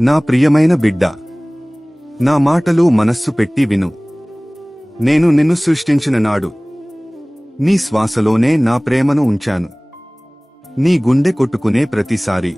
నా ప్రియమైన బిడ్డ నా మాటలు మనస్సు పెట్టి విను. నేను నిన్ను సృష్టించిన నాడు నీ శ్వాసలోనే నా ప్రేమను ఉంచాను. నీ గుండె కొట్టుకునే ప్రతిసారి.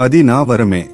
అది నా వరమే.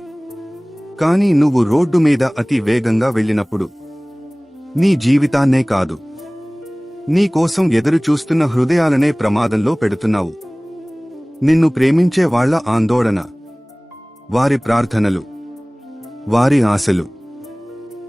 కాని నువ్వు రోడ్డు మీద అతి వేగంగా వెళ్ళినప్పుడు నీ జీవితాన్నే కాదు. నీ కోసం ఎదురు చూస్తున్న హృదయాలనే ప్రమాదంలో పెడుతున్నావు. నిన్ను ప్రేమించే వాళ్ళ ఆందోళన వారి ప్రార్థనలు. వారి ఆశలు.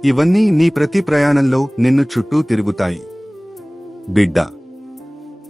ఇవన్నీ నీ ప్రతి ప్రయాణంలో నిన్ను చుట్టూ తిరుగుతాయి. బిడ్డ!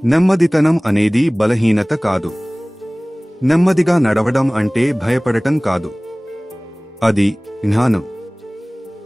నెమ్మదితనం అనేది బలహీనత కాదు. నెమ్మదిగా నడవడం అంటే భయపడటం కాదు. అది జ్ఞానం.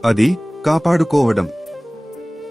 అది కాపాడుకోవడం.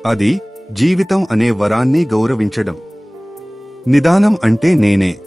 అది జీవితం అనే వరాన్ని గౌరవించడం. నిదానం అంటే నేనే.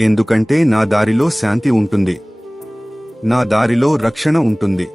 ఎందుకంటే నా దారిలో శాంతి ఉంటుంది. నా దారిలో రక్షణ ఉంటుంది.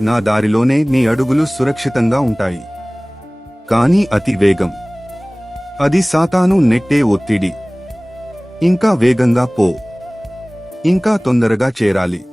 నా దారిలోనే నీ అడుగులు సురక్షితంగా ఉంటాయి. కానీ అతి వేగం. అది సాతాను నెట్టే ఒత్తిడి. ఇంకా వేగంగా పో. ఇంకా తొందరగా చేరాలి.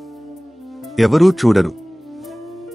ఎవరూ చూడరు.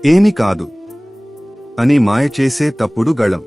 ఏమి కాదు. అని మాయ చేసే తప్పుడు గళం.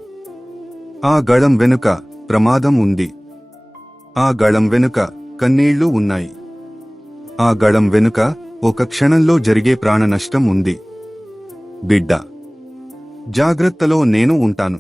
ఆ గళం వెనుక ప్రమాదం ఉంది. ఆ గళం వెనుక కన్నీళ్ళు ఉన్నాయి. ఆ గళం వెనుక ఒక క్షణంలో జరిగే ప్రాణ నష్టం ఉంది. బిడ్డ జాగ్రత్తలో నేను ఉంటాను.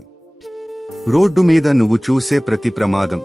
రోడ్డు మీద నువ్వు చూసే ప్రతి ప్రమాదం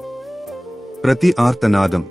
ప్రతి ఆర్తనాదం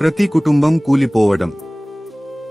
ప్రతి కుటుంబం కూలిపోవడం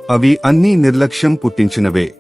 అవి అన్నీ నిర్లక్ష్యం పుట్టించినవే.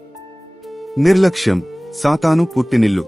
నిర్లక్ష్యం సాతాను పుట్టినిల్లు.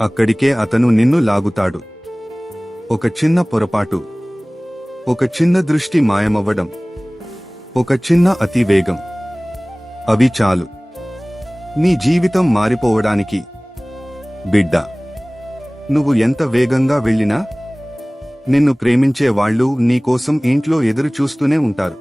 అక్కడికే అతను నిన్ను లాగుతాడు. ఒక చిన్న పొరపాటు ఒక చిన్న దృష్టి మాయమవ్వడం. ఒక చిన్న అతివేగం. అవి చాలు. నీ జీవితం మారిపోవడానికి. బిడ్డ నువ్వు ఎంత వేగంగా వెళ్ళినా నిన్ను ప్రేమించే వాళ్ళు నీకోసం ఇంట్లో ఎదురు చూస్తూనే ఉంటారు.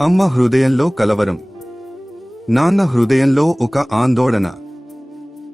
అమ్మ హృదయంలో కలవరం. నాన్న హృదయంలో ఒక ఆందోళన.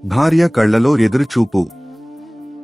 భార్య కళ్ళలో ఎదురుచూపు.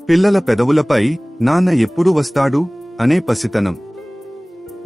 పిల్లల పెదవులపై నాన్న ఎప్పుడు వస్తాడు అనే పసితనం.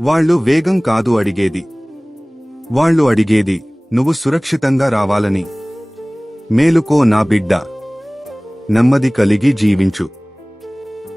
వాళ్ళు వేగం కాదు అడిగేది. వాళ్ళు అడిగేది నువ్వు సురక్షితంగా రావాలని. మేలుకో నా బిడ్డ. నెమ్మది కలిగి జీవించు.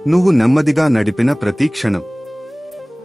నువ్వు నెమ్మదిగా నడిపిన ప్రతి క్షణం.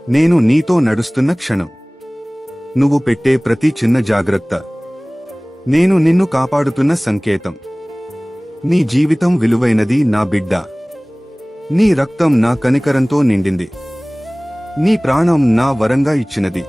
నేను నీతో నడుస్తున్న క్షణం. నువ్వు పెట్టే ప్రతి చిన్న జాగ్రత్త. నేను నిన్ను కాపాడుతున్న సంకేతం. నీ జీవితం విలువైనది నా బిడ్డ. నీ రక్తం నా కనికరంతో నిండింది. నీ ప్రాణం నా వరంగా ఇచ్చినది.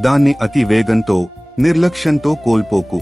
దాన్ని అతి వేగంతో నిర్లక్ష్యంతో కోల్పోకు.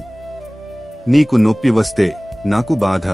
నీకు నొప్పి వస్తే నాకు బాధ.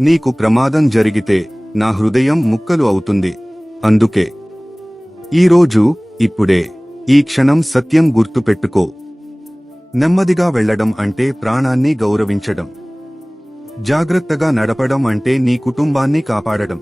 నీకు ప్రమాదం జరిగితే నా హృదయం ముక్కలు అవుతుంది. అందుకే ఈరోజు ఇప్పుడే ఈ క్షణం సత్యం గుర్తుపెట్టుకో. నెమ్మదిగా వెళ్ళడం అంటే ప్రాణాన్ని గౌరవించడం. జాగ్రత్తగా నడపడం అంటే నీ కుటుంబాన్ని కాపాడడం.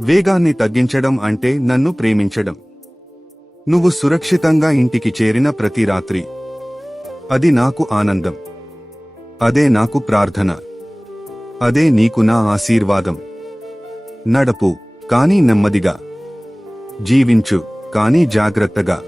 వేగాన్ని తగ్గించడం అంటే నన్ను ప్రేమించడం. నువ్వు సురక్షితంగా ఇంటికి చేరిన ప్రతి రాత్రి. అది నాకు ఆనందం. అదే నాకు ప్రార్థన. అదే నీకు నా ఆశీర్వాదం. నడపు కానీ నెమ్మదిగా. జీవించు కానీ జాగ్రత్తగా.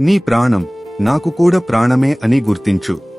నీ ప్రాణం నాకు కూడా ప్రాణమే అని గుర్తించు.